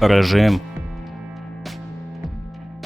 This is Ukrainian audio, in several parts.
Режим.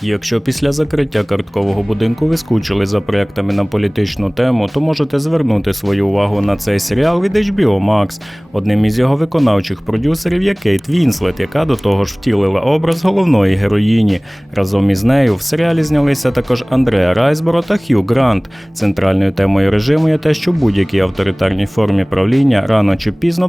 Якщо після закриття карткового будинку ви скучили за проектами на політичну тему, то можете звернути свою увагу на цей серіал від HBO Max. Одним із його виконавчих продюсерів є Кейт Вінслет, яка до того ж втілила образ головної героїні. Разом із нею в серіалі знялися також Андреа Райсборо та Хью Грант. Центральною темою режиму є те, що будь-якій авторитарній формі правління рано чи пізно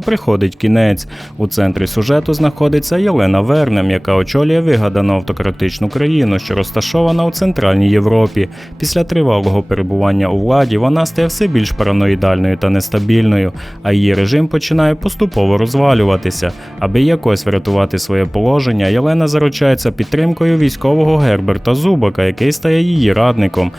приходить кінець. У центрі сюжету знаходиться Єлена Вернем, яка очолює вигадану автократичну країну, що розташована у Центральній Європі. Після тривалого перебування у владі вона стає все більш параноїдальною та нестабільною, а її режим починає поступово розвалюватися. Аби якось врятувати своє положення, Єлена заручається підтримкою військового Герберта Зубака, який стає її радником,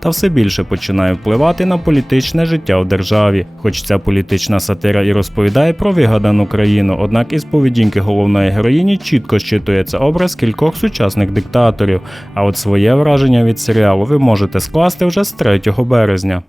та все більше починає впливати на політичне життя в державі. Хоч ця політична сатира і розповідає про вигадану країну, однак із поведінки головної героїні чітко щитується образ кількох сучасних диктаторів. А от своє враження від серіалу ви можете скласти вже з 3 березня.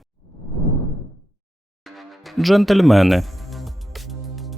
Джентльмени.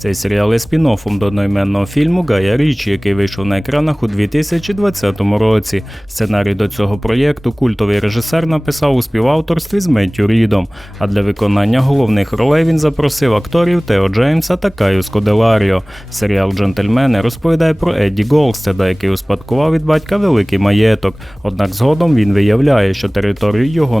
Цей серіал є спін-оффом до одноіменного фільму Гая Річі, який вийшов на екранах у 2020 році. Сценарій до цього проєкту культовий режисер написав у співавторстві з Меттю Рідом. А для виконання головних ролей він запросив акторів Тео Джеймса та Каю Скоделаріо. Серіал Джентльмени розповідає про Едді Голстеда, який успадкував від батька великий маєток. Однак згодом він виявляє, що територію його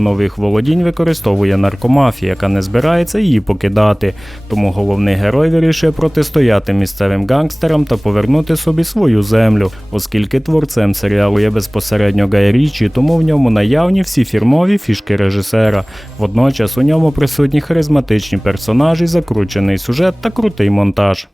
нових володінь використовує наркомафія, яка не збирається її покидати. Тому головний герой протистояти місцевим гангстерам та повернути собі свою землю, оскільки творцем серіалу є безпосередньо Гай Річі, тому в ньому наявні всі фірмові фішки режисера. Водночас у ньому присутні харизматичні персонажі, закручений сюжет та крутий монтаж.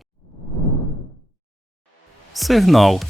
Сигнал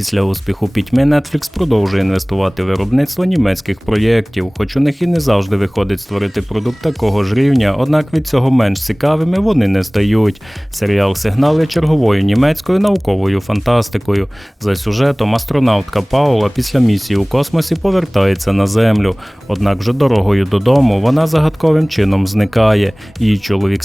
Після успіху пітьми Netflix продовжує інвестувати в виробництво німецьких проєктів, хоч у них і не завжди виходить створити продукт такого ж рівня, однак від цього менш цікавими вони не стають. Серіал Сигнал є черговою німецькою науковою фантастикою. За сюжетом астронавтка Паула після місії у космосі повертається на землю. Однак вже дорогою додому вона загадковим чином зникає. Її чоловік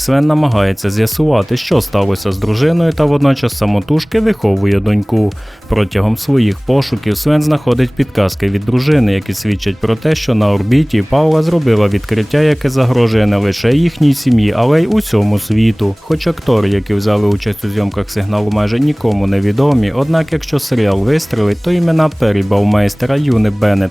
Свен намагається з'ясувати, що сталося з дружиною, та водночас самотужки виховує доньку. Протягом своїх пошуків Свен знаходить підказки від дружини, які свідчать про те, що на орбіті Паула зробила відкриття, яке загрожує не лише їхній сім'ї, але й усьому світу. Хоч актори, які взяли участь у зйомках сигналу, майже нікому не відомі. Однак, якщо серіал вистрелить, то імена Пері Баумейстера, Юни Беннет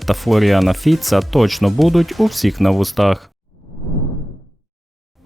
та Флоріана Фітца точно будуть у всіх на вустах.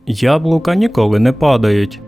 Яблука ніколи не падають.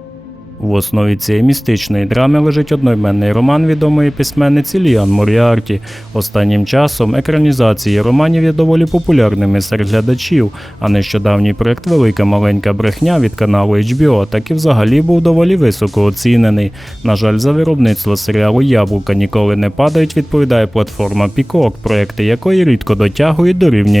В основі цієї містичної драми лежить одноіменний роман відомої письменниці Ліан Моріарті. Останнім часом екранізації романів є доволі популярними серед глядачів, а нещодавній проект Велика маленька брехня від каналу HBO так і взагалі був доволі високо оцінений. На жаль, за виробництво серіалу Яблука ніколи не падають, відповідає платформа Peacock, проекти якої рідко дотягують до рівня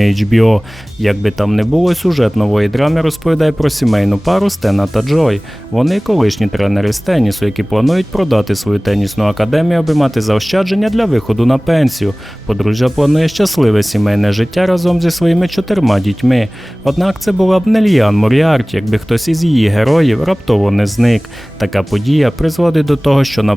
HBO. Як би там не було, сюжет нової драми розповідає про сімейну пару Стена та Джой. Вони колишні тренери з тенісу, які планують продати свою тенісну академію, аби мати заощадження для виходу на пенсію. Подружжя планує щасливе сімейне життя разом зі своїми чотирма дітьми. Однак це була б не Ліан Моріарті, якби хтось із її героїв раптово не зник. Така подія призводить до того, що на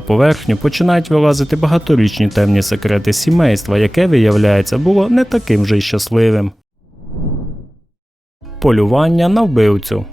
поверхню починають вилазити багаторічні темні секрети сімейства, яке, виявляється, було не таким же й щасливим. Полювання на вбивцю.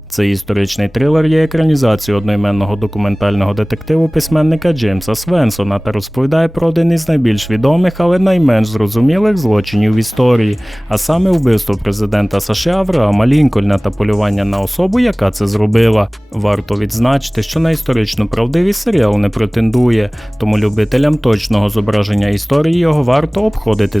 Цей історичний трилер є екранізацією одноіменного документального детективу письменника Джеймса Свенсона та розповідає про один із найбільш відомих, але найменш зрозумілих злочинів в історії, а саме вбивство президента США Авраама Лінкольна та полювання на особу, яка це зробила. Варто відзначити, що на історичну правдивість серіал не претендує, тому любителям точного зображення історії його варто обходити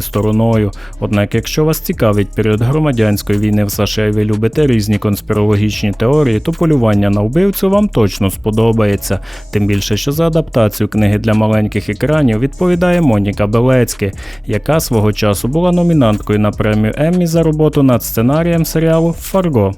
стороною. Однак, якщо вас цікавить період громадянської війни в США і ви любите різні конспірологічні теорії, то полювання на вбивцю вам точно сподобається. Тим більше, що за адаптацію книги для маленьких екранів відповідає Моніка Белецьки, яка свого часу була номінанткою на премію Еммі за роботу над сценарієм серіалу Фарго.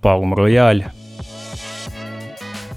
Палм Рояль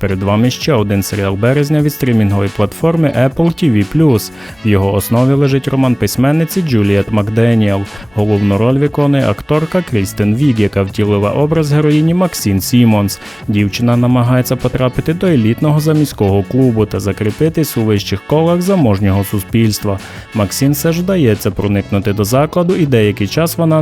Перед вами ще один серіал березня від стрімінгової платформи Apple TV+. В його основі лежить роман письменниці Джуліет Макденіел. Головну роль виконує акторка Крістен Віг, яка втілила образ героїні Максін Сімонс. Дівчина намагається потрапити до елітного заміського клубу та закріпитись у вищих колах заможнього суспільства. Максін все ж вдається проникнути до закладу, і деякий час вона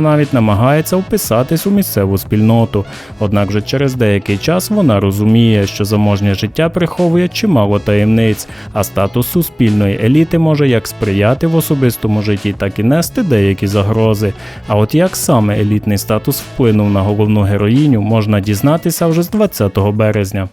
навіть намагається вписатись у місцеву спільноту. Однак же через деякий час вона розуміє, що заможнє життя приховує чимало таємниць, а статус суспільної еліти може як сприяти в особистому житті, так і нести деякі загрози. А от як саме елітний статус вплинув на головну героїню, можна дізнатися вже з 20 березня.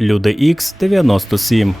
Люди Х 97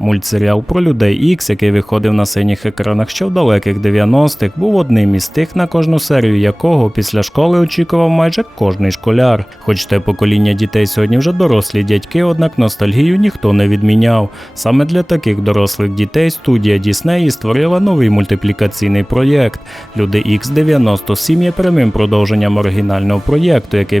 Мультсеріал про людей Ікс, який виходив на синіх екранах ще в далеких 90-х, був одним із тих, на кожну серію якого після школи очікував майже кожний школяр. Хоч те покоління дітей сьогодні вже дорослі дядьки, однак ностальгію ніхто не відміняв. Саме для таких дорослих дітей студія Діснеї створила новий мультиплікаційний проєкт. Люди Ікс 97 є прямим продовженням оригінального проєкту, який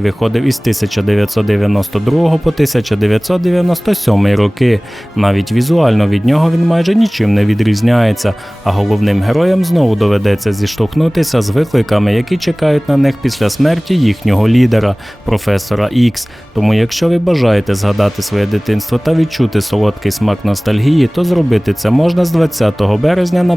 виходив із 1992 по 1997 роки. Навіть візуально від нього він майже нічим не відрізняється, а головним героям знову доведеться зіштовхнутися з викликами, які чекають на них після смерті їхнього лідера, професора Ікс. Тому, якщо ви бажаєте згадати своє дитинство та відчути солодкий смак ностальгії, то зробити це можна з 20 березня на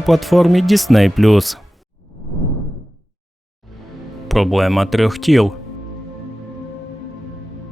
платформі Disney+. Проблема трьох тіл.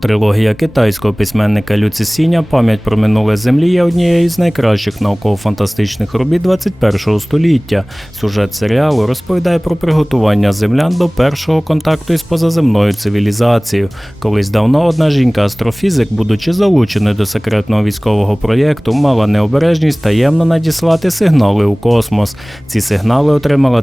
Трилогія китайського письменника Лю Цисіня «Пам'ять про минуле землі є однією з найкращих науково-фантастичних робіт 21-го століття. Сюжет серіалу розповідає про приготування землян до першого контакту із позаземною цивілізацією. Колись давно одна жінка-астрофізик, будучи залученою до секретного військового проєкту, мала необережність таємно надіслати сигнали у космос. Ці сигнали отримала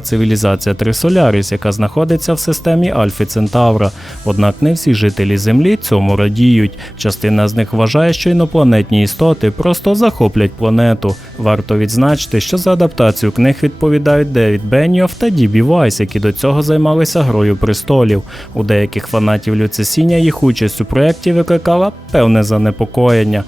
цивілізація Трисоляріс, яка знаходиться в системі Альфи Центавра. Однак не всі жителі Землі цьому радіють. Частина з них вважає, що інопланетні істоти просто захоплять планету. Варто відзначити, що за адаптацію книг відповідають Девід Бенніоф та Дібі Вайс, які до цього займалися грою престолів. У деяких фанатів Люцесіння їх участь у проєкті викликала певне занепокоєння,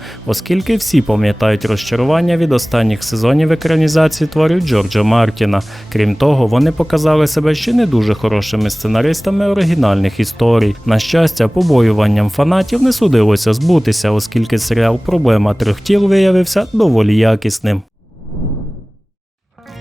оскільки всі пам'ятають розчарування від останніх сезонів екранізації творів Джорджа Мартіна. Крім того, вони показали себе ще не дуже хорошими сценаристами оригінальних історій. На щастя, побоюванням фанатів не судилося збутися, оскільки серіал Проблема трьох тіл виявився доволі якісним.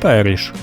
Періш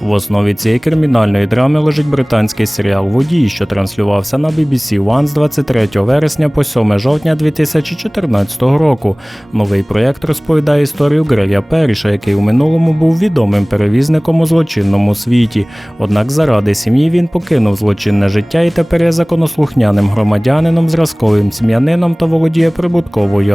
в основі цієї кримінальної драми лежить британський серіал Водій, що транслювався на BBC One з 23 вересня по 7 жовтня 2014 року. Новий проєкт розповідає історію Грея Періша, який у минулому був відомим перевізником у злочинному світі. Однак заради сім'ї він покинув злочинне життя і тепер є законослухняним громадянином, зразковим сім'янином та володіє прибутковою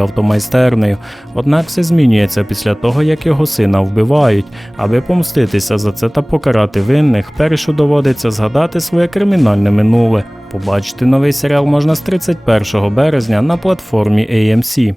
автомайстернею. Однак все змінюється після того, як його сина вбивають. Аби помститися за це та покарати винних, першу доводиться згадати своє кримінальне минуле. Побачити новий серіал можна з 31 березня на платформі AMC.